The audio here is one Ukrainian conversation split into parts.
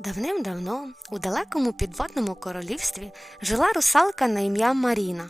Давним-давно у далекому підводному королівстві жила русалка на ім'я Маріна.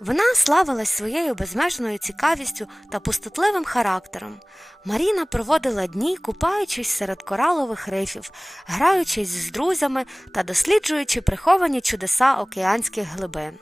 Вона славилась своєю безмежною цікавістю та пустотливим характером. Маріна проводила дні, купаючись серед коралових рифів, граючись з друзями та досліджуючи приховані чудеса океанських глибин.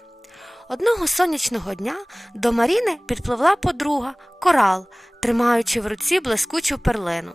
Одного сонячного дня до Маріни підпливла подруга корал, тримаючи в руці блискучу перлину.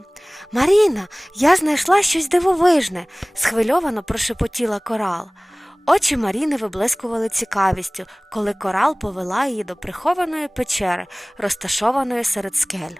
Маріна, я знайшла щось дивовижне, схвильовано прошепотіла корал. Очі Маріни виблискували цікавістю, коли корал повела її до прихованої печери, розташованої серед скель.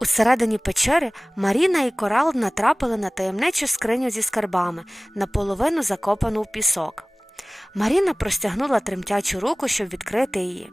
Усередині печери Маріна і корал натрапили на таємничу скриню зі скарбами, наполовину закопану в пісок. Маріна простягнула тремтячу руку, щоб відкрити її.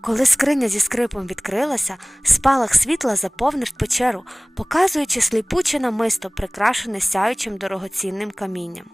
Коли скриня зі скрипом відкрилася, спалах світла заповнив печеру, показуючи сліпуче намисто, прикрашене сяючим дорогоцінним камінням.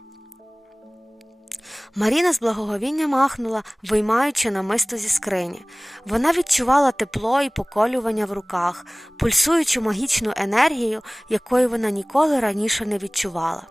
Маріна з благоговінням махнула, виймаючи намисто зі скрині. Вона відчувала тепло і поколювання в руках, пульсуючу магічну енергію, якої вона ніколи раніше не відчувала.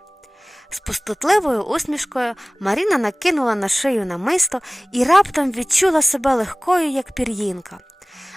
З пустотливою усмішкою Маріна накинула на шию намисто і раптом відчула себе легкою, як пір'їнка.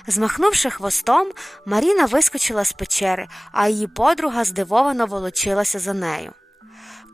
Змахнувши хвостом, Маріна вискочила з печери, а її подруга здивовано волочилася за нею.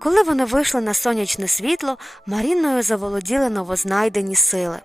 Коли вони вийшли на сонячне світло, Маріною заволоділи новознайдені сили.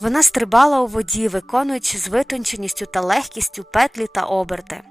Вона стрибала у воді, виконуючи з витонченістю та легкістю петлі та оберти.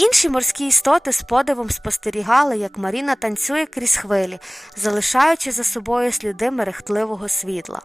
Інші морські істоти з подивом спостерігали, як Маріна танцює крізь хвилі, залишаючи за собою сліди мерехтливого світла.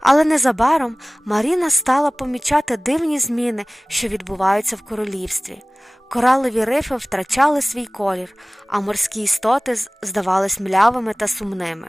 Але незабаром Маріна стала помічати дивні зміни, що відбуваються в королівстві. Коралові рифи втрачали свій колір, а морські істоти здавались млявими та сумними.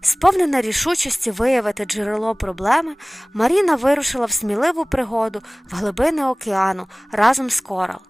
Сповнена рішучості виявити джерело проблеми, Маріна вирушила в сміливу пригоду в глибини океану разом з корал.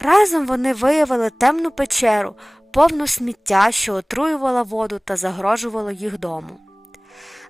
Разом вони виявили темну печеру, повну сміття, що отруювала воду та загрожувало їх дому.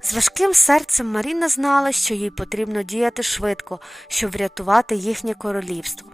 З важким серцем Маріна знала, що їй потрібно діяти швидко, щоб врятувати їхнє королівство.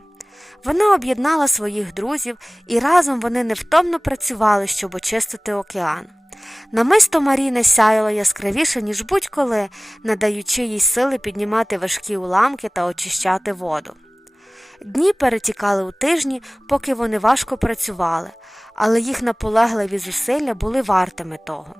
Вона об'єднала своїх друзів, і разом вони невтомно працювали, щоб очистити океан. Намисто Маріни сяяло яскравіше, ніж будь-коли, надаючи їй сили піднімати важкі уламки та очищати воду. Дні перетікали у тижні, поки вони важко працювали, але їх наполегливі зусилля були вартими того.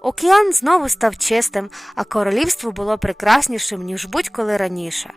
Океан знову став чистим, а королівство було прекраснішим, ніж будь-коли раніше.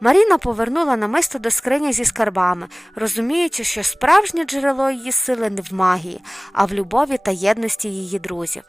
Маріна повернула намисто до скрині зі скарбами, розуміючи, що справжнє джерело її сили не в магії, а в любові та єдності її друзів.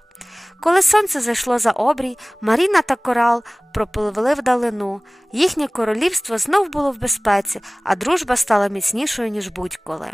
Коли сонце зайшло за обрій, Маріна та корал пропливли вдалину. Їхнє королівство знов було в безпеці, а дружба стала міцнішою, ніж будь-коли.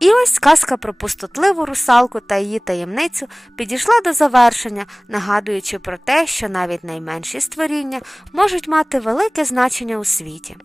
І ось казка про пустотливу русалку та її таємницю підійшла до завершення, нагадуючи про те, що навіть найменші створіння можуть мати велике значення у світі.